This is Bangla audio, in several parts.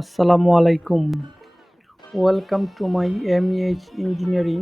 আসসালামু আলাইকুম। Welcome to my M H engineering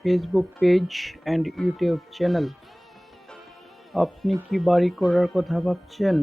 Facebook page and YouTube channel আপনি কি বাড়ি করার কথা ভাবছেন?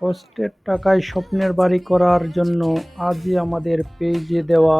কষ্টের টাকায় স্বপ্নের বাড়ি করার জন্য আজই আমাদের পেজে দেওয়া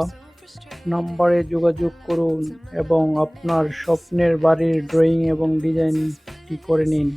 নাম্বারে যোগাযোগ করুন এবং আপনার স্বপ্নের বাড়ির ড্রয়িং এবং ডিজাইনটি করে নিন।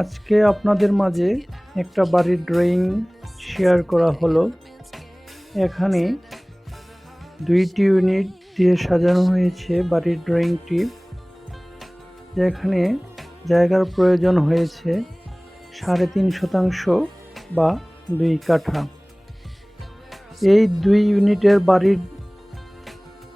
আজকে আপনাদের মাঝে একটা বাড়ির ড্রয়িং শেয়ার করা হলো। এখানে দুইটি ইউনিট দিয়ে সাজানো হয়েছে বাড়ির ড্রয়িংটি যেখানে জায়গার প্রয়োজন হয়েছে সাড়ে তিন শতাংশ বা দুই কাঠা। এই দুই ইউনিটের বাড়ির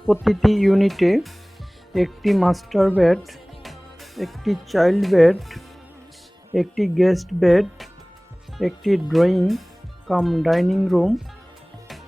প্রতিটি ইউনিটে একটি মাস্টার বেড একটি চাইল্ড বেড একটি গেস্ট বেড একটি ড্রয়িং কাম ডাইনিং রুম,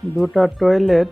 দুটা টয়লেট,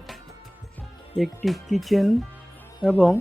একটি কিচেন এবং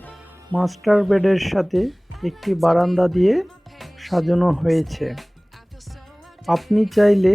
মাস্টার বেডের সাথে একটি বারান্দা দিয়ে সাজানো হয়েছে। আপনি চাইলে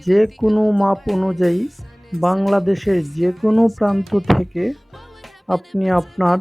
যে কোনো মাপ অনুযায়ী বাংলাদেশের যে কোনো প্রান্ত থেকে আপনি আপনার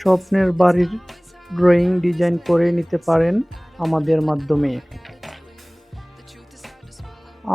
স্বপ্নের বাড়ির ড্রয়িং ডিজাইন করে নিতে পারেন আমাদের মাধ্যমে।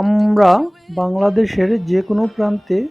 আমরা বাংলাদেশের যে কোনো প্রান্তে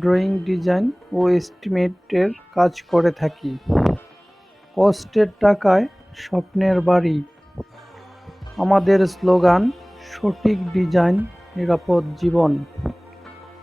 ড্রয়িং, ডিজাইন ও এস্টিমেটের কাজ করে থাকি। কষ্টের টাকায় স্বপ্নের বাড়ি। আমাদের স্লোগান, সঠিক ডিজাইন, নিরাপদ জীবন।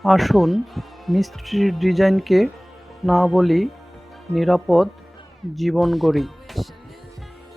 আসুন মিস্ত্রির ডিজাইনকে না বলি নিরাপদ জীবন গড়ি।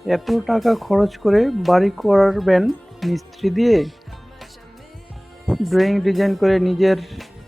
এত টাকা খরচ করে বাড়ি করবেন মিস্ত্রি দিয়ে? ড্রয়িং ডিজাইন করে নিজের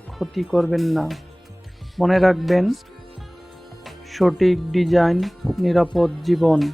ক্ষতি করবেন না। মনে রাখবেন, সঠিক ডিজাইন নিরাপদ জীবন।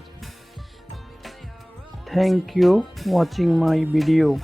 Thank you watching my video